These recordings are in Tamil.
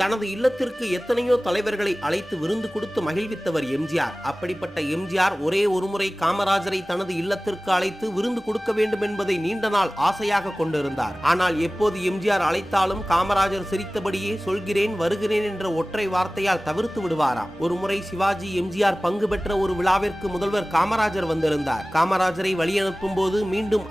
தனது இல்லத்திற்கு எத்தனையோ தலைவர்களை அழைத்து விருந்து கொடுத்து மகிழ்வித்தவர் எம்ஜிஆர். அப்படிப்பட்ட எம்ஜிஆர் ஒரே ஒருமுறை காமராஜரை தனது இல்லத்திற்கு அழைத்து விருந்து கொடுக்க வேண்டும் என்பதை நீண்ட நாள் ஆசையாக கொண்டிருந்தார். ஆனால் எப்போது எம்ஜிஆர் அழைத்தாலும் காமராஜர் சிரித்தபடியே சொல்கிறேன் வருகிறேன் என்ற ஒற்றை வார்த்தையால் தவிர்த்து விடுவாராம். ஒருமுறை சிவாஜி எம்ஜிஆர் பங்கு பெற்ற ஒரு விழாவிற்கு முதல்வர் காமராஜர் வந்திருந்தார். காமராஜரை வழியனுப்பும் போது மீண்டும்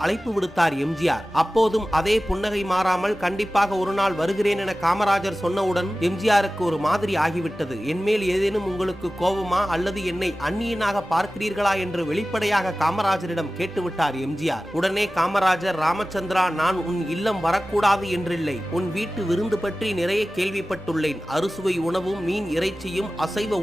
அழைப்பு விடுத்தார் எம்ஜிஆர். அப்போதும் அதே புன்னகை மாறாமல் கண்டிப்பாக ஒரு நாள் வருகிறேன் என காமராஜர் சொன்னவுடன் எம்ஜிஆருக்கு ஒரு மாதிரி ஆகிவிட்டது. என்மேல் ஏதேனும் உங்களுக்கு கோபமா அல்லது என்னை அந்நியனாக பார்க்கிறீர்களா என்று வெளிப்படையாக காமராஜரிடம் கேட்டுவிட்டார் எம்ஜிஆர். உடனே காமராஜர் ராமச்சந்திரா நான் உன் இல்லம் வரக்கூடாது என்றில்லை. உன் வீட்டு விருந்து பற்றி நிறைய கேள்விப்பட்டுள்ளேன். அறுசுவை உணவும் மீன் இறைச்சியும் அசைவ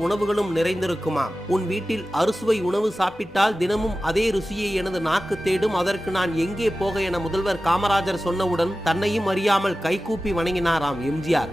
உணவுகளும் நிறைந்திருக்குமா? உன் வீட்டில் அறுசுவை உணவு சாப்பிட்டால் தினமும் அதே ருசியை எனது நாக்கு தேடும். அதற்கு நான் எங்கே போக என முதல்வர் காமராஜர் சொன்னவுடன் தன்னையும் அறியாமல் கைகூப்பி வணங்கினாராம் எம்ஜிஆர்.